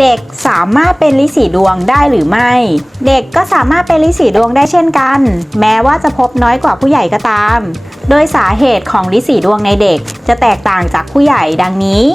เด็กสามารถเป็นลิสีดวงได้หรือไม่ เด็กก็สามารถเป็นลิสีดวงได้เช่นกัน แม้ว่าจะพบน้อยกว่าผู้ใหญ่ก็ตาม โดยสาเหตุของลิสีดวงในเด็กจะแตกต่างจากผู้ใหญ่ดังนี้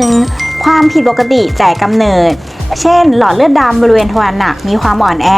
1. ความผิดปกติแต่กำเนิด เช่น หลอดเลือดดำบริเวณทวารหนักมีความอ่อนแอ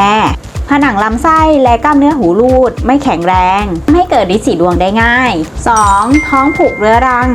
ผนังลำไส้และกล้ามเนื้อหูรูด ไม่แข็งแรงทำให้เกิดลิสีดวงได้ง่าย 2. ท้องผูกเรื้อรัง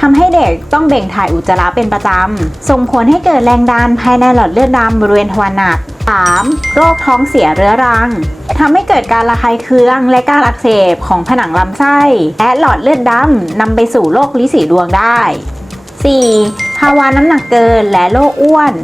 ทำให้เด็กต้องเบ่งถ่ายอุจจาระเป็นประจำ ส่งผลให้เกิดแรงดันภายในหลอดเลือดดำบริเวณทวารหนัก 3. โรคท้องเสียเรื้อรังทำให้เกิดการระคายเคืองและการอักเสบของผนังลำไส้ และหลอดเลือดดำนำไปสู่โรคลิสีดวงได้ 4. ภาวะน้ำหนักเกินและโรคอ้วน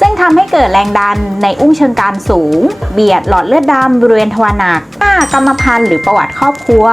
ซึ่งทำให้เกิดแรงดันในอุ้งเชิงกรานสูง เบียดหลอดเลือดดำบริเวณทวารหนัก 5. กรรมพันธุ์หรือประวัติครอบครัว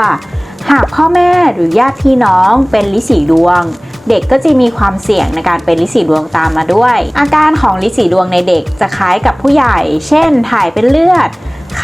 หากพ่อแม่หรือญาติพี่น้องเป็นลิสีดวง เด็กก็จะมีความเสี่ยงในการเป็นลิสีดวงตามมาด้วย อาการของลิสีดวงในเด็กจะคล้ายกับผู้ใหญ่ เช่น ถ่ายเป็นเลือด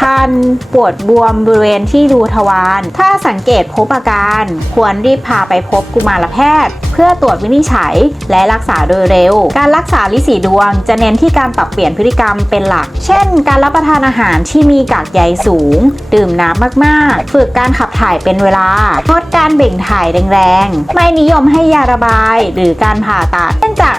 คัน ปวดบวมบริเวณที่รูทวารถ้าสังเกตพบอาการ ควรรีบพาไปพบกุมารแพทย์ เพื่อตรวจวินิจฉัยและรักษาโดยเร็ว การรักษาลิสีดวง จะเน้นที่การปรับเปลี่ยนพฤติกรรมเป็นหลัก เช่น การรับประทานอาหารที่มีกากใยสูง ดื่มน้ำมากๆ ฝึกการขับถ่ายเป็นเวลาลดการเบ่งถ่ายแรงๆ ไม่นิยมให้ยาระบาย หรือการผ่าตัดเนื่องจาก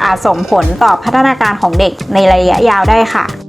อาจส่งผลต่อพัฒนาการของเด็กในระยะยาวได้ค่ะ